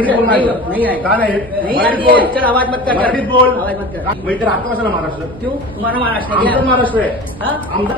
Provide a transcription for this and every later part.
मराठीत बोल नहीं नाही नहीं आएगा का नाही? नहीं मराठीत आती है बोल. चल आवाज मत कर मराठीत बोल. आवाज मत कर. मग इथे राहतो कशाला महाराष्ट्र क्यों तुम्हारा महाराष्ट्र है आमचं क्या महाराष्ट्र आहे. हाँ? आमचं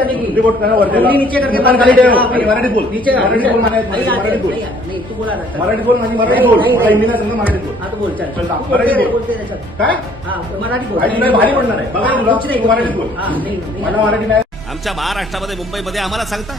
करा वरती नीचे करके बात खाली। ठेव. हाँ, मराठीत बोल. नीचे कर, मराठीत बोल नहीं आती, मराठीत बोल. नहीं आती, नहीं. तू बोला ना मराठीत बोल माझी मराठीत नहीं, बोल मला मराठीत बोल. हाँ तो बोल चल. चल, तू मराठी बोलते बोल. बोलते रह, चल काय? हाँ मराठी बोल. तुला भारी पडणार आहे. बघा हाँ, तुला. कुछ नहीं तू मराठीत बोल. हाँ नहीं नहीं. मला मराठी नाही. आमच्या महाराष्ट्रामध्ये मुंबईमध्ये आम्हाला सांगता?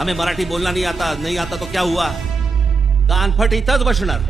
आम्ही मराठी बोलला नाही आता नाही आता तो क्या हुआ? कानफट इथंच बसणार.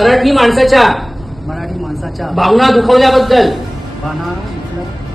मराठी माणसाच्या मराठी माणसाच्या भावना दुखवल्याबद्दल. बाणा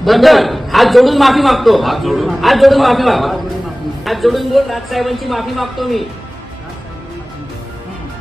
बद्दल हात जोडून माफी मागतो. हात जोडून. हात जोडून माफी माग. माफी हात जोडून बोल राजसाहेबांची माफी मागतो मी.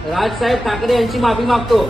राजसाहेब ठाकरे यांची माफी मागतो.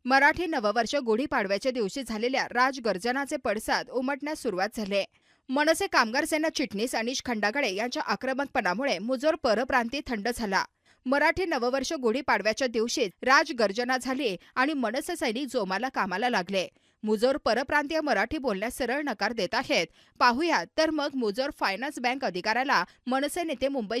मराठी नववर्ष गुढीपाडव्याच्या दिवशी झालेल्या राजगर्जनाचे पडसाद उमटण्यास सुरुवात झाले मनसे कामगार सेना चिटणीस अनिश खंडागळे यांच्या आक्रमकपणामुळे मुजोर परप्रांती थंड झाला. मराठी नववर्ष गुढीपाडव्याच्या दिवशीच राजगर्जना झाली आणि मनसे सैनिक जोमाला कामाला लागले. मुजोर परप्रांतीय मराठी बोलण्यास सरळ नकार देत आहेत. पाहूया तर मग मुजोर फायनान्स बँक अधिकाऱ्याला मनसे नेते मुंबई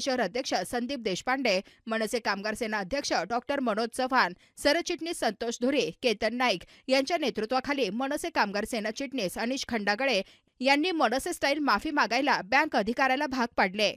शहर अध्यक्ष संदीप देशपांडे मनसे कामगार सेना अध्यक्ष डॉक्टर मनोज चव्हाण सरचिटणीस संतोष धुरे केतन नाईक यांच्या नेतृत्वाखाली मनसे कामगार सेना चिटणीस अनिश खंडागळे यांनी मनसे स्टाईल माफी मागायला बँक अधिकाऱ्याला भाग पाडले.